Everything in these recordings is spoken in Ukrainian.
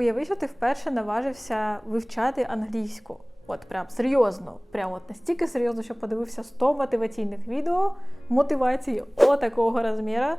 Уяви, що ти вперше наважився вивчати англійську. От прям серйозно, прям от настільки серйозно, що подивився 100 мотиваційних відео мотивації отакого розміра,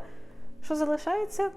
Що залишається?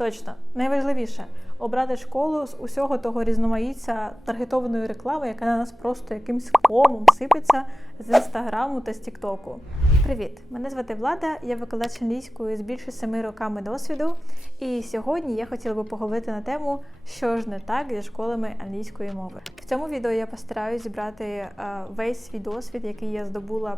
Точно, найважливіше обрати школу з усього того різноманіття таргетованої реклами, яка на нас просто якимсь комом сипеться з інстаграму та з Тіктоку. Привіт! Мене звати Влада, я викладач англійської з більше семи роками досвіду. І сьогодні я хотіла би поговорити на тему, що ж не так зі школами англійської мови. В цьому відео я постараюсь зібрати е, весь свій досвід, який я здобула,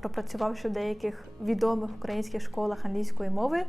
пропрацювавши в деяких відомих українських школах англійської мови.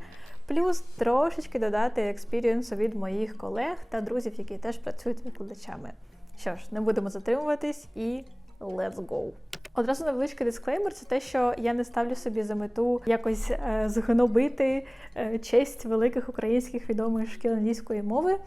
Плюс трошечки додати експірієнсу від моїх колег та друзів, які теж працюють викладачами. Що ж, не будемо затримуватись і let's go! Одразу невеличкий дисклеймер це те, що я не ставлю собі за мету якось е, згнобити е, честь великих українських відомих шкіл англійської мови.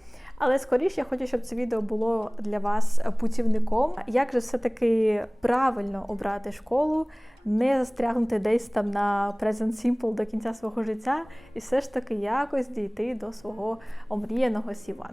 Але скоріше я хочу, щоб це відео було для вас путівником. Як же все-таки правильно обрати школу, не застрягнути десь там на Present Simple до кінця свого життя, і все ж таки якось дійти до свого омріяного C1.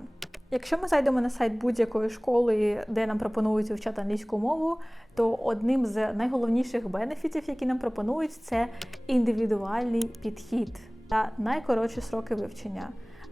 Якщо ми зайдемо на сайт будь-якої школи, де нам пропонують вивчати англійську мову, то одним з найголовніших бенефітів, які нам пропонують, це індивідуальний підхід та найкоротші сроки вивчення.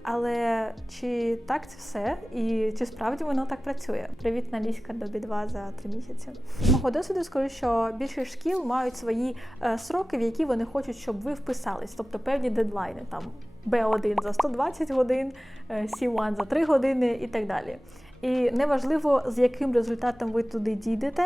Але чи так це все? І чи справді воно так працює? Привіт, Наліська до B2 за три місяці. З мого досвіду скажу, що більшість шкіл мають свої е, сроки, в які вони хочуть, щоб ви вписались, тобто певні дедлайни там. B1 за 120 годин, C1 за 3 години і так далі. І неважливо, з яким результатом ви туди дійдете,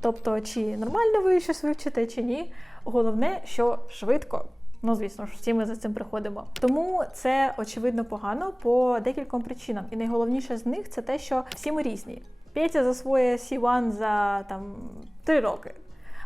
тобто, чи нормально ви щось вивчите, чи ні. Головне, що швидко. Ну, звісно ж, всі ми за цим приходимо. Тому це очевидно погано по декільком причинам. І найголовніше з них це те, що всі ми різні. Петя засвоює C1 за там 3 роки.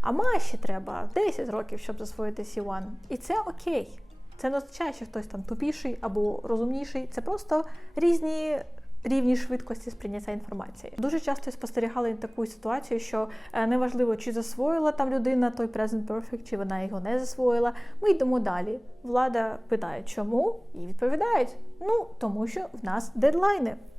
А Маші треба 10 років, щоб засвоїти C1. І це окей. Це не означає, що хтось там тупіший або розумніший. Це просто різні рівні швидкості сприйняття інформації. Дуже часто спостерігали таку ситуацію, що неважливо, чи засвоїла там людина той present perfect, чи вона його не засвоїла. Ми йдемо далі. Влада питає, чому, і відповідають: ну тому що в нас дедлайни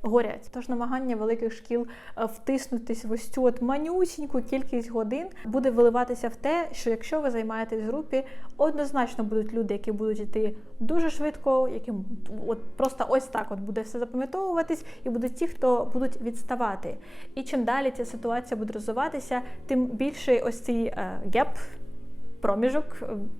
горять. Тож намагання великих шкіл втиснутись в ось цю от манюсіньку кількість годин буде виливатися в те, що якщо ви займаєтесь в групі, однозначно будуть люди, які будуть йти дуже швидко, яким от просто ось так от буде все запам'ятовуватись, і будуть ті, хто будуть відставати. І чим далі ця ситуація буде розвиватися, тим більше ось цей геп. Проміжок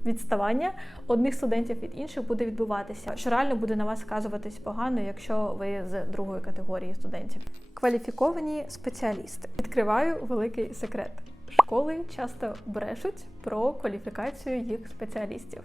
відставання одних студентів від інших буде відбуватися, що реально буде на вас сказуватись погано, якщо ви з другої категорії студентів. Кваліфіковані спеціалісти. Відкриваю великий секрет. Школи часто брешуть про кваліфікацію їх спеціалістів.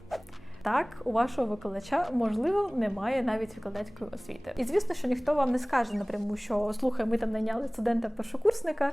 Так, у вашого викладача, можливо, немає навіть викладацької освіти. І звісно, що ніхто вам не скаже напряму, що слухай, ми там найняли студента-першокурсника,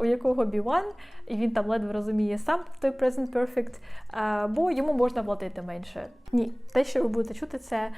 у якого B1, і він там ледве розуміє сам той Present Perfect, бо йому можна платити менше. Ні, те, що ви будете чути, це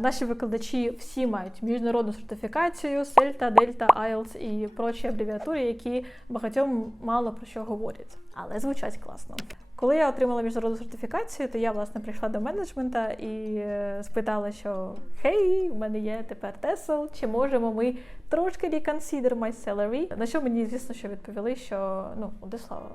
наші викладачі всі мають міжнародну сертифікацію, CELTA, Delta, IELTS і прочі абревіатури, які багатьом мало про що говорять, але звучать класно. Коли я отримала міжнародну сертифікацію, то я власне прийшла до менеджмента і спитала, що хей, у мене є тепер TESOL, чи можемо ми трошки reconsider my salary? На що мені, звісно, що відповіли, що ну, Одеслава,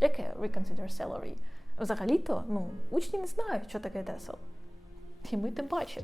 яке reconsider salary? Взагалі-то ну, учні не знають, що таке TESOL. І ми тим паче.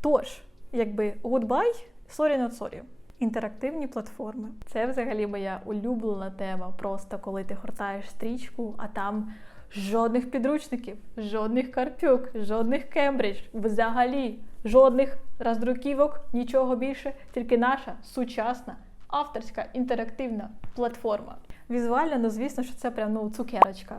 Тож, якби goodbye, sorry not sorry. Інтерактивні платформи. Це взагалі моя улюблена тема. Просто коли ти гортаєш стрічку, а там жодних підручників, жодних карпюк, жодних кембридж, взагалі жодних роздруківок, нічого більше, тільки наша сучасна авторська інтерактивна платформа. Візуально, ну звісно, що це прям ну, цукерочка.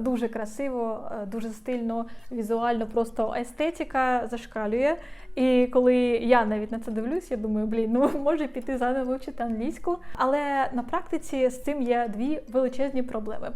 Дуже красиво, дуже стильно, візуально, просто естетика зашкалює. І коли я навіть на це дивлюсь, я думаю, блін, ну може піти заново вивчити англійську. Але на практиці з цим є дві величезні проблеми.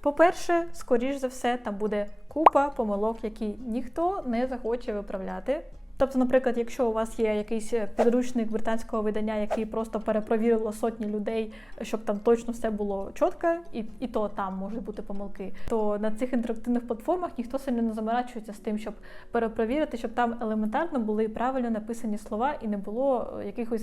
По-перше, скоріш за все, там буде купа помилок, які ніхто не захоче виправляти. Тобто, наприклад, якщо у вас є якийсь підручник британського видання, який просто перепровірило сотні людей, щоб там точно все було чітко, і, і то там можуть бути помилки, то на цих інтерактивних платформах ніхто сильно не заморачується з тим, щоб перепровірити, щоб там елементарно були правильно написані слова і не було якихось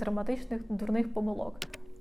граматичних дурних помилок.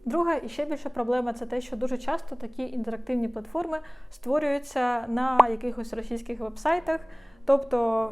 Друга і ще більша проблема це те, що дуже часто такі інтерактивні платформи створюються на якихось російських вебсайтах. Тобто,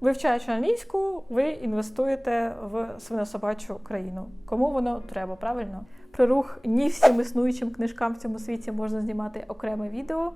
вивчаючи англійську, ви інвестуєте в свинособачу країну. Кому воно треба, правильно? Про рух ні всім існуючим книжкам в цьому світі можна знімати окреме відео.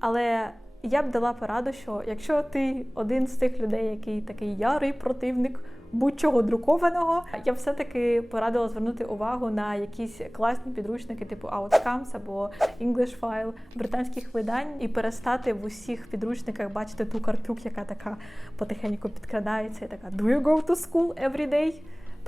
Але я б дала пораду, що якщо ти один з тих людей, який такий ярий противник будь-чого друкованого, я б все-таки порадила звернути увагу на якісь класні підручники, типу Outcomes або English File, британських видань, і перестати в усіх підручниках бачити ту картюк, яка така потихеньку підкрадається, і така Do you go to school every day?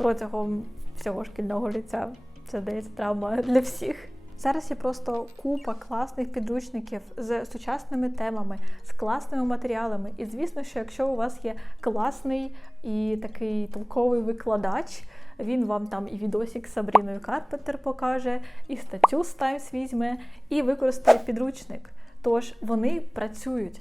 протягом всього шкільного життя. Це здається травма для всіх. Зараз є просто купа класних підручників з сучасними темами, з класними матеріалами. І звісно, що якщо у вас є класний і такий толковий викладач, він вам там і відосик з Сабріною Карпентер покаже, і статтю з Times візьме, і використає підручник. Тож вони працюють,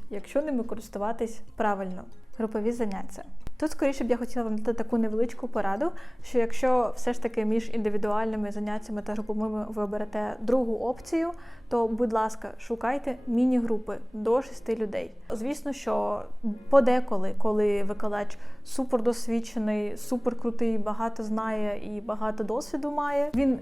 якщо ними користуватись правильно. Групові заняття. Тут скоріше б я хотіла вам дати таку невеличку пораду, що якщо все ж таки між індивідуальними заняттями та груповими ви оберете другу опцію, то, будь ласка, шукайте міні-групи до шести людей. Звісно, що подеколи, коли викладач супердосвідчений, суперкрутий, багато знає і багато досвіду має, він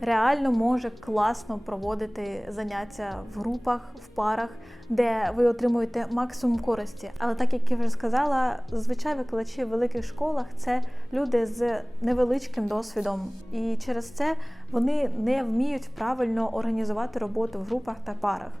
реально може класно проводити заняття в групах, в парах, де ви отримуєте максимум користі. Але так як я вже сказала, зазвичай викладачі в великих школах це люди з невеличким досвідом, і через це вони не вміють правильно організувати роботу в групах та парах.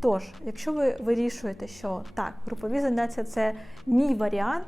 Тож, якщо ви вирішуєте, що так, групові заняття це мій варіант,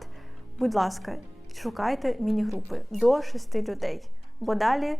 будь ласка, шукайте міні-групи до шести людей, бо далі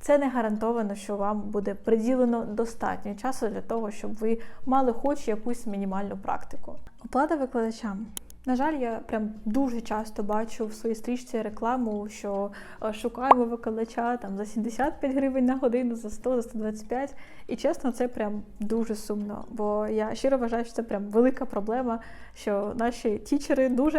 це не гарантовано, що вам буде приділено достатньо часу для того, щоб ви мали хоч якусь мінімальну практику. Оплата викладачам. На жаль, я прям дуже часто бачу в своїй стрічці рекламу, що е, шукаємо викладача там за 75 гривень на годину, за 100, за 125. І чесно, це прям дуже сумно. Бо я щиро вважаю, що це прям велика проблема, що наші тічери дуже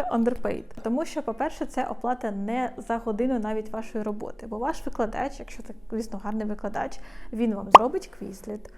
underpaid. Тому що, по-перше, це оплата не за годину навіть вашої роботи. Бо ваш викладач, якщо це, звісно, гарний викладач, він вам зробить квізліт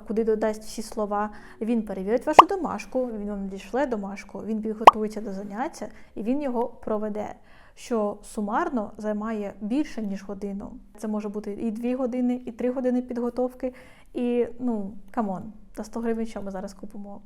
куди додасть всі слова, він перевірить вашу домашку, він вам надішле домашку, він підготується до заняття і він його проведе. Що сумарно займає більше ніж годину. Це може бути і 2 години, і 3 години підготовки. І ну камон, за 100 гривень, що ми зараз купимо?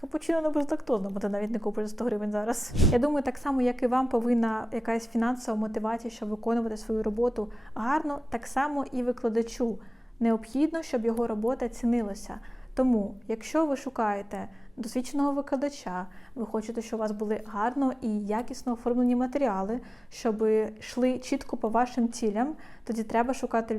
Капучино не безлактозно, бо ти навіть не купиш за 100 гривень зараз. Я думаю, так само, як і вам повинна якась фінансова мотивація, щоб виконувати свою роботу гарно, так само і викладачу. Необхідно, щоб його робота цінилася. Тому, якщо ви шукаєте досвідченого викладача, ви хочете, щоб у вас були гарно і якісно оформлені матеріали, щоб йшли чітко по вашим цілям, тоді треба шукати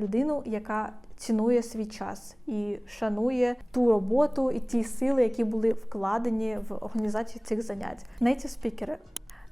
людину, яка цінує свій час і шанує ту роботу і ті сили, які були вкладені в організацію цих занять. Native спікери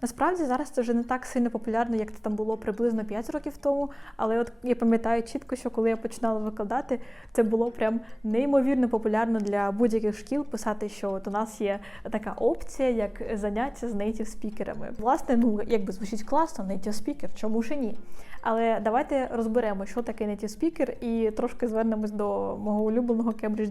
Насправді зараз це вже не так сильно популярно, як це там було приблизно 5 років тому. Але от я пам'ятаю чітко, що коли я починала викладати, це було прям неймовірно популярно для будь-яких шкіл писати, що от у нас є така опція, як заняття з нейтів спікерами. Власне, ну якби звучить класно, нейтів спікер, чому ж і ні? Але давайте розберемо, що таке native speaker, і трошки звернемось до мого улюбленого Cambridge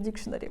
Dictionary.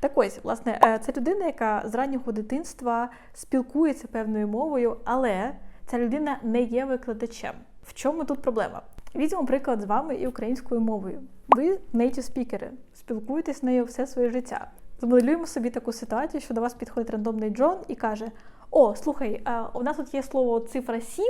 Так ось, власне, е, це людина, яка з раннього дитинства спілкується певною мовою, але ця людина не є викладачем. В чому тут проблема? Візьмемо приклад з вами і українською мовою. Ви native спікери, спілкуєтесь нею все своє життя. Змоделюємо собі таку ситуацію, що до вас підходить рандомний Джон і каже: О, слухай, е, у нас тут є слово цифра 7,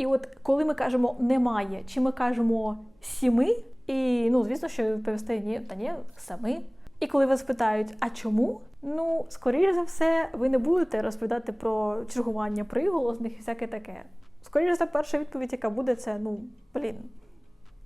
і от коли ми кажемо немає, чи ми кажемо сіми, і ну, звісно, що відповісти ні, та ні, сами. І коли вас питають, а чому? Ну, скоріш за все, ви не будете розповідати про чергування приголосних і всяке таке. Скоріше за перша відповідь, яка буде, це ну, блін.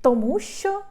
Тому що.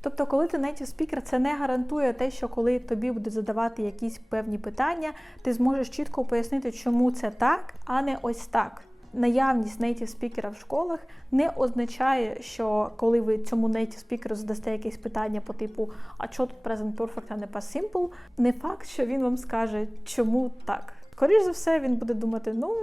Тобто, коли ти native speaker, це не гарантує те, що коли тобі будуть задавати якісь певні питання, ти зможеш чітко пояснити, чому це так, а не ось так. Наявність native спікера в школах не означає, що коли ви цьому native спікеру задасте якесь питання по типу А що тут present perfect, а не past simple, не факт, що він вам скаже, чому так. Скоріше за все, він буде думати, ну.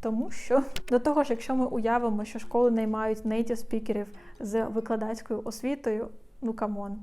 Тому що до того ж, якщо ми уявимо, що школи наймають native спікерів з викладацькою освітою, ну камон,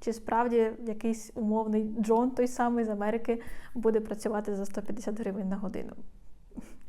чи справді якийсь умовний Джон, той самий з Америки, буде працювати за 150 гривень на годину?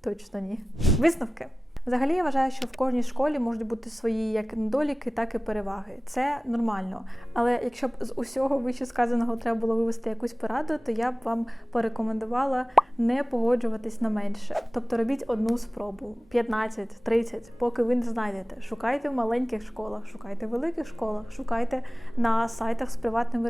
Точно ні. Висновки. Взагалі я вважаю, що в кожній школі можуть бути свої як недоліки, так і переваги. Це нормально. Але якщо б з усього вище сказаного треба було вивести якусь пораду, то я б вам порекомендувала не погоджуватись на менше. Тобто робіть одну спробу 15, 30, поки ви не знайдете. Шукайте в маленьких школах, шукайте в великих школах, шукайте на сайтах з приватними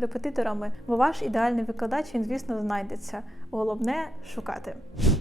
репетиторами. Бо ваш ідеальний викладач він, звісно, знайдеться. Головне шукати.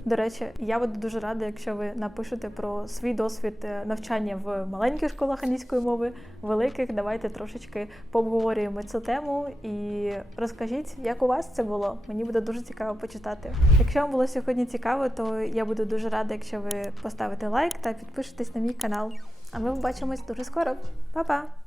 До речі, я буду дуже рада, якщо ви напишете про свій досвід е, навчання в маленьких школах англійської мови, великих. Давайте трошечки пообговорюємо цю тему і розкажіть, як у вас це було. Мені буде дуже цікаво почитати. Якщо вам було сьогодні цікаво, то я буду дуже рада, якщо ви поставите лайк та підпишетесь на мій канал. А ми побачимось дуже скоро. Па-па!